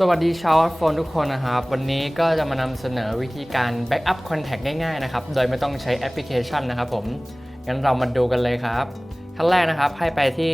สวัสดีชาวโฟนทุกคนนะครับ วันนี้ก็จะมานำเสนอวิธีการแบ็กอัพคอนแทคง่ายๆนะครับ โดยไม่ต้องใช้แอปพลิเคชันนะครับผม งั้นเรามาดูกันเลยครับ ขั้นแรกนะครับ ให้ไปที่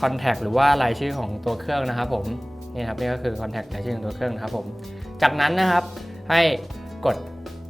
Contact หรือว่ารายชื่อของตัวเครื่องนะครับผม นี่ครับนี่ก็คือ Contact รายชื่อของตัวเครื่องนะครับผม จากนั้นนะครับให้กด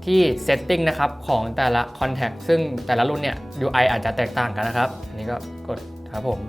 ที่ Setting นะครับของแต่ละ Contact ซึ่งแต่ละรุ่นเนี่ย UI อาจจะแตกต่างกันนะครับ อันนี้ก็กดครับผม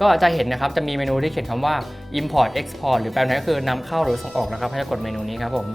ก็จะเห็นนะครับจะมีเมนูที่เขียนคำว่า import export หรือแปลไทยก็คือนำเข้าหรือส่งออกนะครับ ให้กดเมนูนี้ครับผม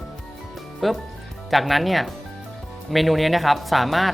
ปุ๊บจากนั้นเนี่ยเมนูนี้นะครับสามารถ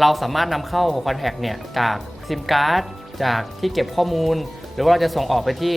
เราสามารถนำเข้า Contact เนี่ยจากซิมการ์ดจากที่เก็บข้อมูล หรือว่าเราจะส่งออกไปที่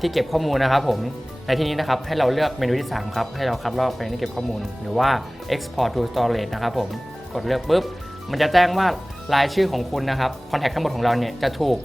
ที่เก็บข้อมูลนะครับผมในที่นี้นะครับให้เราเลือกเมนูที่ 3 ครับ ให้เราคัดลอกไปที่เก็บข้อมูล หรือว่า export to storage นะครับผมกดเลือกปุ๊บ มันจะแจ้งว่ารายชื่อของคุณนะครับ Contact ทั้งหมดของเราเนี่ยจะถูก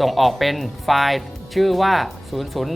ส่งออกเป็นไฟล์ชื่อว่า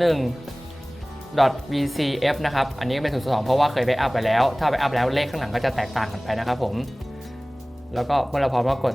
001 .vcf นะครับ อันนี้ก็เป็น002 เพราะว่าเคยไปอัพไปแล้ว ถ้าไปอัพแล้วเลขข้างหลังก็จะแตกต่างกันไปนะครับผม แล้วก็เมื่อเราพร้อมก็กด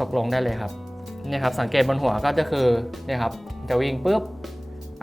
ตกลงได้เลยครับนี่ครับ สังเกตบนหัวก็จะคือเนี่ยครับ จะวิ่งปุ๊บ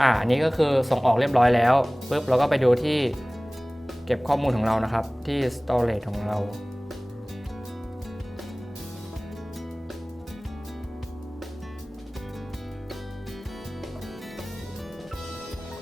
อ่าอันนี้ก็คือส่งออกเรียบร้อยแล้วปุ๊บเราก็ไปดูที่เก็บข้อมูลของเรานะครับ ที่ storage ของเรา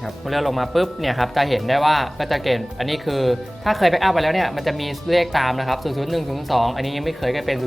ครับเมื่อเลื่อนลงมาปุ๊บเนี่ยครับจะเห็นได้ว่าก็จะเกณฑ์อันนี้คือถ้าเคยไปอัพไปแล้วเนี่ยมันจะมีเลขตามนะครับ001 02 อันนี้ยังไม่เคยก็เป็น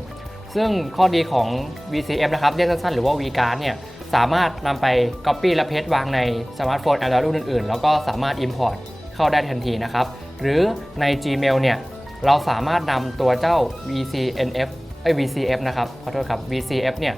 001 ซึ่งข้อดีของ VCF นะครับเรียกสั้นๆหรือว่า vCard เนี่ยสามารถนำไป Copy และ Paste วางในสมาร์ทโฟน Android รุ่นอื่นๆ แล้วก็สามารถ Import เข้าได้ทันทีนะครับหรือใน Gmail เนี่ยเราสามารถนำตัวเจ้า VCNF เอ้ย VCF นะครับขอโทษครับ VCF เนี่ย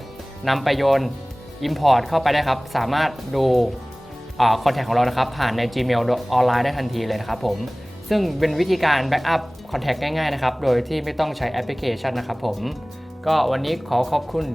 นำไปโยน Import เข้าไปได้ครับ สามารถดู คอนแทคของเรานะครับผ่านใน Gmail ออนไลน์ได้ทันทีเลยนะครับผมซึ่งเป็นวิธีการแบ็กอัพคอนแทคง่ายๆนะครับ โดยที่ไม่ต้องใช้แอปพลิเคชันนะครับผม ก็วันนี้ขอขอบคุณ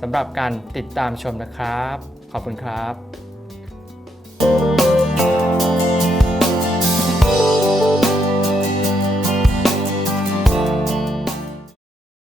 สำหรับการติดตามชมนะครับ ขอบคุณครับ